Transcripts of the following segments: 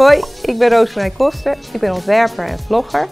Hoi, ik ben Roosmarij Koster. Ik ben ontwerper en vlogger.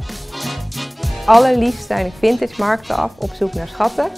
Allerliefst zijn ik vintage markten af op zoek naar schatten.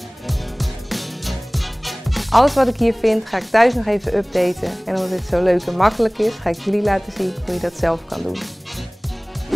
Alles wat ik hier vind ga ik thuis nog even updaten. En omdat dit zo leuk en makkelijk is, ga ik jullie laten zien hoe je dat zelf kan doen.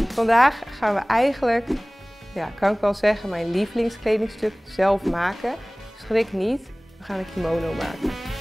Vandaag gaan we eigenlijk, ja, kan ik wel zeggen, mijn lievelingskledingstuk zelf maken. Schrik niet, we gaan een kimono maken.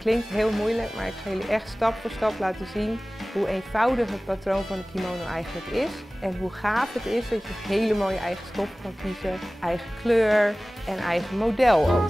Klinkt heel moeilijk, maar ik ga jullie echt stap voor stap laten zien hoe eenvoudig het patroon van een kimono eigenlijk is. En hoe gaaf het is dat je hele mooie eigen stof kan kiezen, eigen kleur en eigen model ook.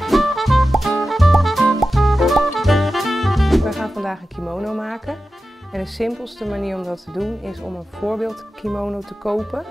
We gaan vandaag een kimono maken. En de simpelste manier om dat te doen is om een voorbeeld kimono te kopen.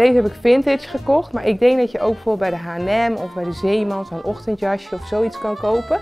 Deze heb ik vintage gekocht, maar ik denk dat je ook bijvoorbeeld bij de H&M of bij de Zeeman zo'n ochtendjasje of zoiets kan kopen.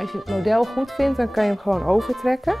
Als je het model goed vindt, dan kan je hem gewoon overtrekken.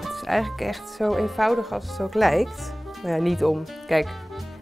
Het is eigenlijk echt zo eenvoudig als het ook lijkt. Nou ja, niet om. Kijk,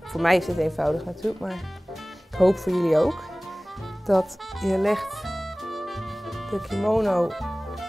voor mij is het eenvoudig natuurlijk, maar ik hoop voor jullie ook. Dat je legt de kimono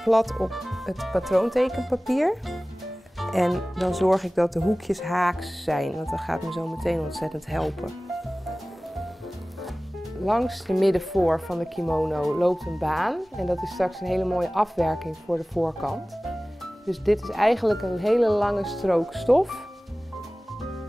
plat op het patroontekenpapier. En dan zorg ik dat de hoekjes haaks zijn, want dat gaat me zo meteen ontzettend helpen. Langs de middenvoor van de kimono loopt een baan en dat is straks een hele mooie afwerking voor de voorkant. Dus dit is eigenlijk een hele lange strook stof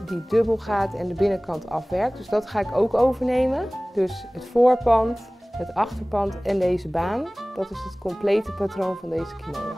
die dubbel gaat en de binnenkant afwerkt. Dus dat ga ik ook overnemen. Dus het voorpand, het achterpand en deze baan, dat is het complete patroon van deze kimono.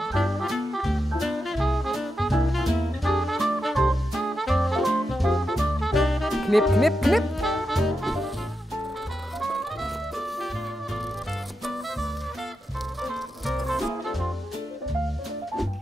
Knip, knip, knip.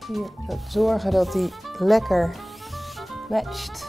Hier, zorgen dat die lekker matcht.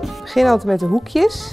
Ik begin altijd met de hoekjes.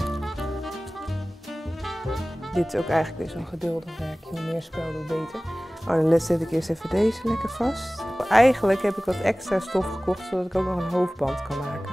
Dit is ook eigenlijk weer zo'n geduldig werkje. Hoe meer spel, hoe beter. Oh, dan zet ik eerst even deze lekker vast. Eigenlijk heb ik wat extra stof gekocht, zodat ik ook nog een hoofdband kan maken.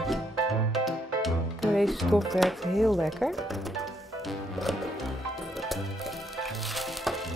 Deze stof werkt heel lekker.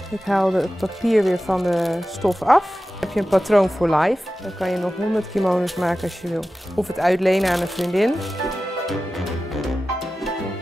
Ik haalde het papier weer van de stof af. Dan heb je een patroon voor life. Dan kan je nog 100 kimono's maken als je wil. Of het uitlenen aan een vriendin.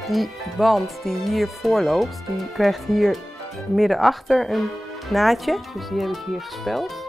Die band die hier voorloopt, die krijgt hier midden achter een naadje. Dus die heb ik hier gespeld.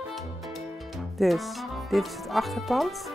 Dus dit is het achterpand.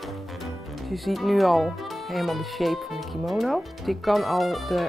Dus je ziet nu al helemaal de shape van de kimono. Je kan al de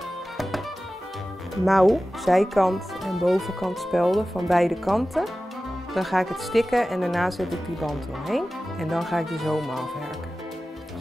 mouw, zijkant en bovenkant spelden van beide kanten. Dan ga ik het stikken en daarna zet ik die band doorheen. En dan ga ik de zoom afwerken.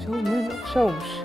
Zomen of zooms?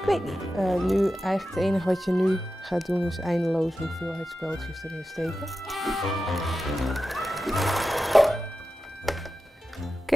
Ik weet niet. Uh, nu eigenlijk het enige wat je nu gaat doen is eindeloos hoeveelheid speltjes erin steken.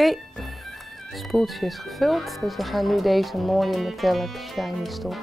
Okay. spoeltje is gevuld. Dus we gaan nu deze mooie metallic shiny stof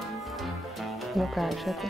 in elkaar zetten.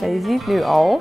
En je ziet nu al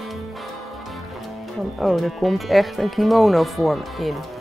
van, oh, er komt echt een kimono vorm in.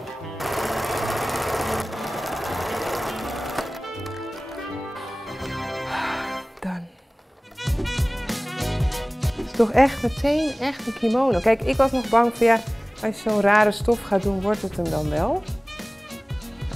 Toch echt meteen echt een kimono. Kijk, ik was nog bang van ja, als je zo'n rare stof gaat doen, wordt het hem dan wel.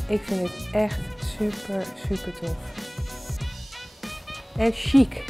Ik vind het echt super, super tof. En chic.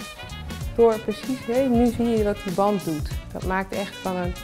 Door precies, nu zie je wat die band doet. Dat maakt echt van een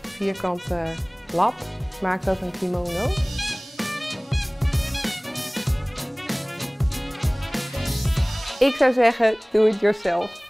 vierkante lap, maakt dat een kimono. Ik zou zeggen, doe it yourself.